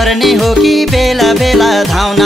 पर्ने हो कि बेला बेला धाउन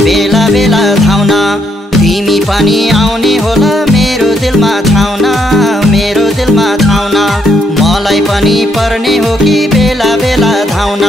बेला बेला धाउन। तिमी पनि आउने होला मेरो दिलमा छाउन मेरो दिलमा छाउन। मलाई पनि पर्ने हो कि बेला बेला धाउन।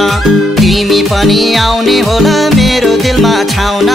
तिमी पनि आउने होला मेरो दिलमा छाउन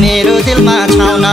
मेरो दिलमा छाउन।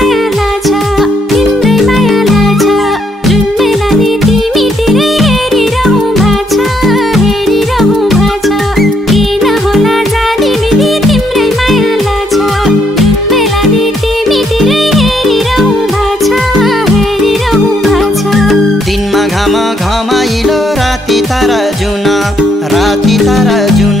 तर जुन।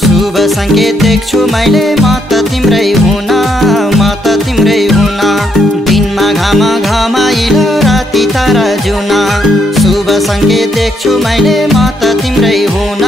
शुभ सङ्केत देख्छु मैले म त तिम्रै हुन म त तिम्रै हुन। दिनमा घाम घमाइलो राति तर जुन। शुभ सङ्केत देख्छु मैले म त तिम्रै हुन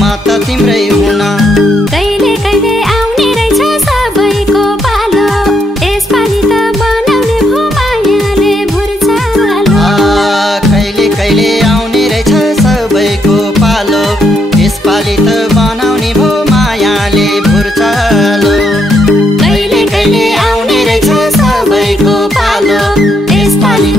म त तिम्रै हुन।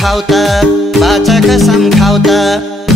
खाउ त बाचा खसम खाउ त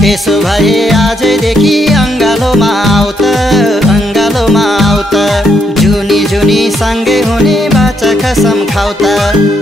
त्यसो भए आजैदेखि अङ्गालोमा आऊ त अङ्गालोमा आऊ त जुनी जुनी सँगै हुने बाचा खसम खाउ त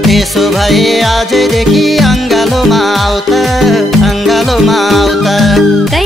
त्यसो भए आजैदेखि अङ्गालोमा आऊ त अङ्गालोमा आऊ त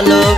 no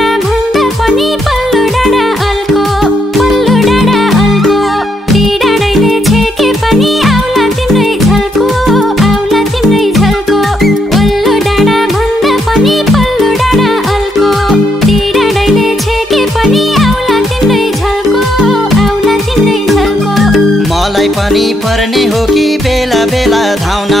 पर्ने हो कि बेला बेला धाउना?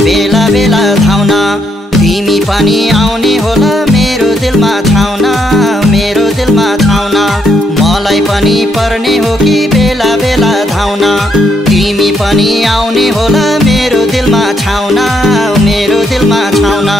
बेला बेला धाउना। तिमी पनि आउने होला मेरो दिलमा छाउना मेरो दिलमा छाउना। मलाई पनि पर्ने हो कि बेला बेला धाउना। तिमी पनि आउने होला मेरो दिलमा छाउना मेरो दिलमा छाउना।